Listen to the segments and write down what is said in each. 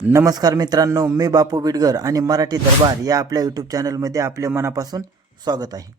नमस्कार मित्रांनो मी बापू बिडगर आणि मराठी दरबार या आपल्या यूट्यूब चॅनलमध्ये आपले मनापासून स्वागत आहे.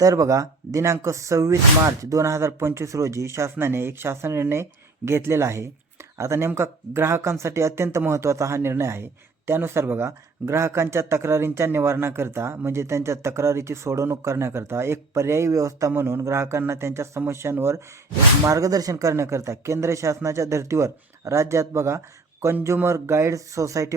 तर बघा दिनांक सव्वीस मार्च दोन हजार पंचवीस रोजी शासनाने एक शासन निर्णय घेतलेला आहे. आता नेमका ग्राहकांसाठी अत्यंत महत्त्वाचा हा निर्णय आहे. त्यानुसार बघा ग्राहकांच्या तक्रारींच्या निवारणाकरता म्हणजे त्यांच्या तक्रारीची सोडवणूक करण्याकरता एक पर्यायी व्यवस्था म्हणून ग्राहकांना त्यांच्या समस्यांवर एक मार्गदर्शन करण्याकरता केंद्र शासनाच्या धर्तीवर राज्यात बघा consumer guide society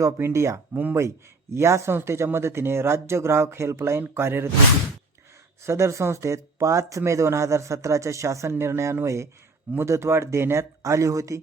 of India Mumbai या संस्थेच्या मदतीने राज्य ग्राहक हेल्पलाईन कार्यरत होती. सदर संस्थेत पाच मे दोन हजार सतराच्या शासन निर्णयान्वये मुदतवाढ देण्यात आली होती.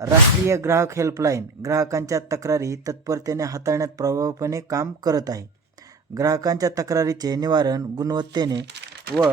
राष्ट्रीय ग्राहक हेल्पलाईन ग्राहकांच्या तक्रारी तत्परतेने हाताळण्यात प्रभावीपणे काम करत आहे. ग्राहकांच्या तक्रारीचे निवारण गुणवत्तेने व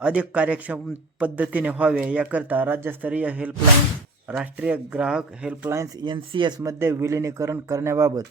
अधिक कार्यक्षम पद्धतीने व्हावे याकरता राज्यस्तरीय हेल्पलाईन राष्ट्रीय ग्राहक हेल्पलाईन्स एन सी एसमध्ये विलिनीकरण करण्याबाबत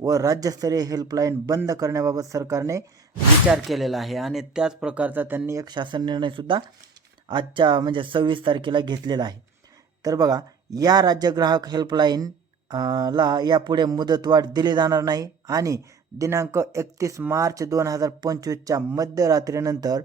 व राज्यस्तरीय हेल्पलाईन बंद करण्याबाबत सरकारने विचार केलेला आहे आणि त्याच प्रकारचा त्यांनी एक शासन निर्णयसुद्धा आजच्या म्हणजे सव्वीस तारखेला घेतलेला आहे. तर बघा या राज्य ग्राहक हेल्पलाईन ला यापुढे मुदतवाढ दिली जाणार नाही आणि दिनांक एकतीस मार्च दोन हजार पंचवीसच्या मध्यरात्रीनंतर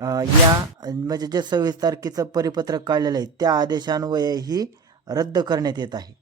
या म्हणजे जे सव्वीस तारखेचं परिपत्रक काढलेलं आहे त्या आदेशान्वये ही रद्द करण्यात येत आहे.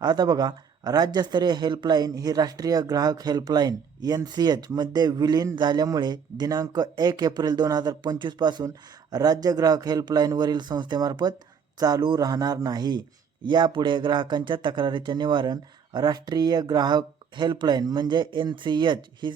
आता बघा राज्यस्तरीय हेल्पलाईन ही राष्ट्रीय ग्राहक हेल्पलाईन एन सी एचमध्ये विलीन झाल्यामुळे दिनांक एक एप्रिल दोन हजार पंचवीसपासून राज्य ग्राहक हेल्पलाईनवरील संस्थेमार्फत चालू राहणार नाही. यापुढे ग्राहकांच्या तक्रारीचे निवारण राष्ट्रीय ग्राहक हेल्पलाईन म्हणजे एन सी एच ही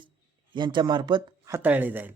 यांच्यामार्फत हाताळले जाईल.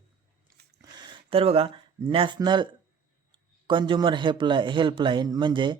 तर बघा नॅशनल कंज्युमर हेल्पलाय हेल्पलाईन म्हणजे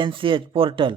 एन सी एच पोर्टल.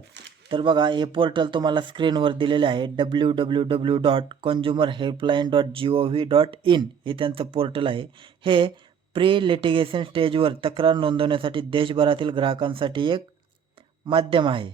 तर बघा हे पोर्टल तुम्हाला स्क्रीनवर दिलेले आहे W W W dot consumer helpline dot G O V dot in हे त्यांचं पोर्टल आहे. हे प्री लिटिगेशन स्टेजवर तक्रार नोंदवण्यासाठी देशभरातील ग्राहकांसाठी एक माध्यम आहे.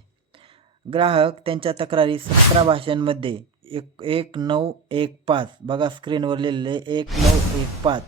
ग्राहक त्यांच्या तक्रारी सतरा भाषांमध्ये एक एक नऊ एक पाच बघा स्क्रीनवर लिहिलेले एक नऊ एक पाच.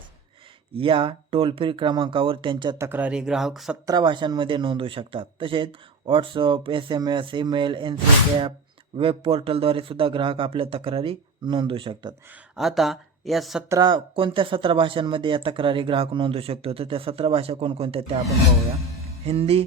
या टोल फ्री क्रमांकावर त्यांच्या तक्रारी ग्राहक सतरा भाषांमध्ये नोंदवू शकतात. तसेच WhatsApp S M S email N C app web पोर्टलद्वारे सुद्धा ग्राहक आपल्या तक्रारी नोंदवू शकतात. आता या सतरा कोणत्या सतरा भाषांमध्ये या तक्रारी ग्राहक नोंदवू शकतो? तर त्या सतरा भाषा कोणकोणत्या त्या आपण पाहूया. हिंदी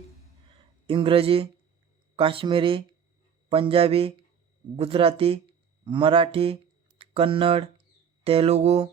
इंग्रजी काश्मीरी पंजाबी गुजराती मराठी कन्नड तेलुगू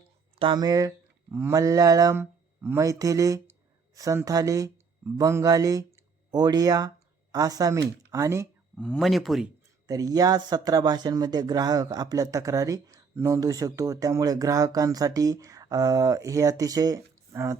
तामिळ मल्याळम मैथिली संथाली बंगाली ओडिया आसामी आणि मणिपुरी. तर या सतरा भाषांमध्ये ग्राहक आपल्या तक्रारी नोंदवू शकतो. त्यामुळे ग्राहकांसाठी हे अतिशय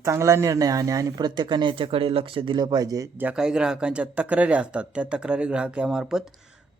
चांगला निर्णय आहे आणि प्रत्येकाने याच्याकडे लक्ष दिलं पाहिजे. ज्या काही ग्राहकांच्या तक्रारी असतात त्या तक्रारी ग्राहक यामार्फत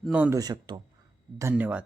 नोंदवू शकतो. धन्यवाद.